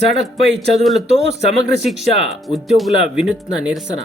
సడక్పై చదువులతో సమగ్ర శిక్ష ఉద్యోగుల వినూత్న నిరసన.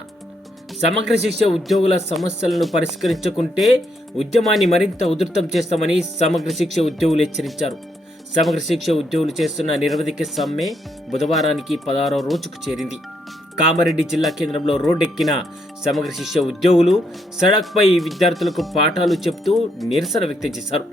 సమగ్ర శిక్ష ఉద్యోగుల సమస్యలను పరిష్కరించుకుంటే ఉద్యమాన్ని మరింత ఉధృతం చేస్తామని సమగ్ర శిక్ష ఉద్యోగులు హెచ్చరించారు. సమగ్ర శిక్ష ఉద్యోగులు చేస్తున్న నిరవధిక సమ్మె బుధవారానికి పదహారో రోజుకు చేరింది. కామారెడ్డి జిల్లా కేంద్రంలో రోడ్డెక్కిన సమగ్ర శిక్ష ఉద్యోగులు సడక్పై విద్యార్థులకు పాఠాలు చెప్తూ నిరసన వ్యక్తం చేశారు.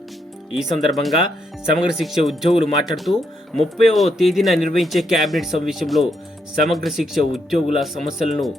ఈ సందర్భంగా సమగ్ర శిక్ష ఉద్యోగులు మాట్లాడుతూ ముప్పైవ తేదీన నిర్వహించే కేబినెట్ సమావేశంలో సమగ్ర శిక్ష ఉద్యోగుల సమస్యలను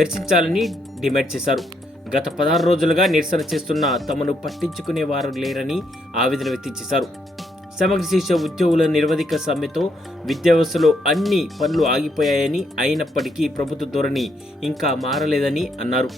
చర్చించాలని డిమాండ్ చేశారు. గత పదహారు రోజులుగా నిరసన చేస్తున్న తమను పట్టించుకునే వారు లేరని ఆవేదన వ్యక్తం చేశారు. సమగ్ర శిక్ష ఉద్యోగుల నిరవధిక సమ్మెతో విద్యావ్యవస్థలో అన్ని పనులు ఆగిపోయాయని అయినప్పటికీ ప్రభుత్వ ధోరణి ఇంకా మారలేదని అన్నారు.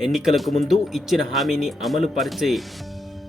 ఎన్నికలకు ముందు ఇచ్చిన హామీని అమలు పరిచే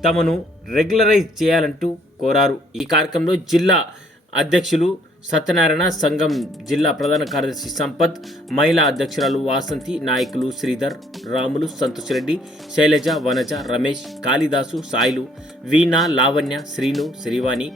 తమను రెగ్యులరైజ్ చేయాలంటూ కోరారు. ఈ కార్యక్రమంలో జిల్లా అధ్యక్షులు సత్యనారాయణ సంఘం జిల్లా ప్రధాన కార్యదర్శి సంపత్ మహిళా అధ్యక్షురాలు వాసంతి నాయకులు శ్రీధర్ రాములు సంతోష్ రెడ్డి శైలజ వనజ రమేష్ కాళిదాసు సాయిలు వీణా లావణ్య శ్రీను శ్రీవాణి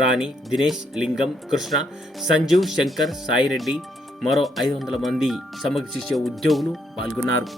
రాణి దినేష్ లింగం కృష్ణ సంజీవ్ శంకర్ సాయిరెడ్డి మరో ఐదు వందల మంది సమగ్ర ఉద్యోగులు పాల్గొన్నారు.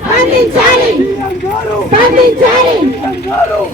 స్పందించాలి స్పందించాలి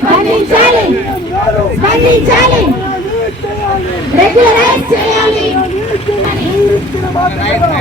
స్పందించాలి స్పందించాలి రెగ్యులరైజ్ చేయాలి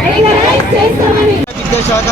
రెగ్యులరైజ్ చేస్తామని విద్యాశాఖ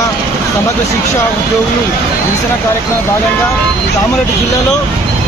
సమగ్ర శిక్ష ఉద్యోగులు నిరసన కార్యక్రమం భాగంగా కామారెడ్డి జిల్లాలో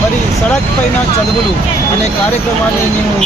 మరి సడక్ పైన చదువులు అనే కార్యక్రమాన్ని మేము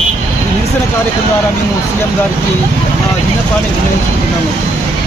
నిరసన కార్యక్రమం ద్వారా మేము సీఎం గారికి మా విన్నపాన్ని వినియోగించుకుంటున్నాము.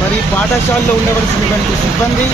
మరి పాఠశాలలో ఉండవలసినటువంటి సిబ్బంది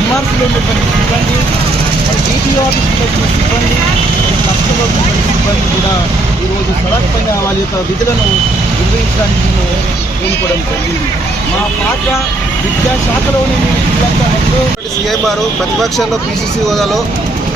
ఎంఆర్సీలో ఉన్నటువంటి సిబ్బంది మరి డిటిఓ ఆఫీసులో ఉన్న సిబ్బంది మరి కష్టంలో ఉన్నటువంటి సిబ్బంది కూడా ఈరోజు సడక్ పైన వాళ్ళ యొక్క విధులను నిర్వహించడానికి మేము కోరుకోవడం జరిగింది. మా పాఠ విద్యాశాఖలోని మేము జిల్లా సీఎం గారు ప్రతిపక్షంలో పీసీసీ హోదాలో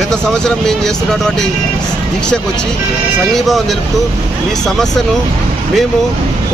గత సంవత్సరం మేము చేస్తున్నటువంటి దీక్షకు వచ్చి సంఘీభావం తెలుపుతూ మీ సమస్యను మేము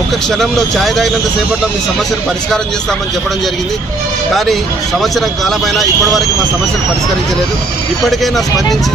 ఒక్క క్షణంలో ఛాయ్ తాగినంత సేపట్లో మీ సమస్యను పరిష్కారం చేస్తామని చెప్పడం జరిగింది. కానీ సంవత్సరం కాలమైనా ఇప్పటివరకు మా సమస్యను పరిష్కరించలేదు. ఇప్పటికైనా స్పందించి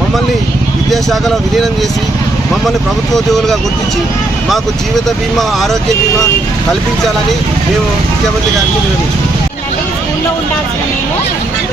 మమ్మల్ని విద్యాశాఖలో విలీనం చేసి మమ్మల్ని ప్రభుత్వ ఉద్యోగులుగా గుర్తించి మాకు జీవిత బీమా ఆరోగ్య బీమా కల్పించాలని మేము ముఖ్యమంత్రి గారిని నిర్వహించాం ఏంటంటే ఈ స్కూల్లో ఉండాల్సిన మేము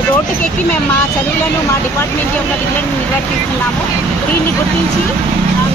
రోడ్డుకి ఎక్కి మేము మా చదువులను మా డిపార్ట్మెంట్ యొక్క విధులను నిర్వర్తిస్తున్నాము. దీన్ని గుర్తించి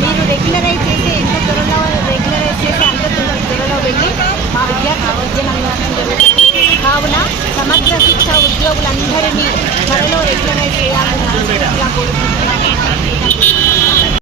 మీరు రెగ్యులరైజ్ చేసి ఎంత త్వరలో రెగ్యులరైజ్ చేసి అంత త్వరలో వెళ్ళి మా విద్యార్థుల విద్యను జరుగుతుంది. కావున సమగ్ర శిక్ష ఉద్యోగులందరినీ త్వరలో రెగ్యులరైజ్